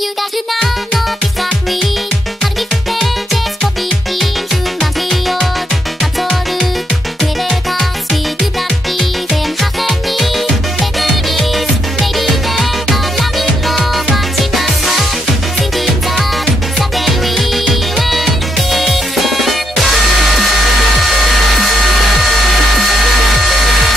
You got to know, no, it's not me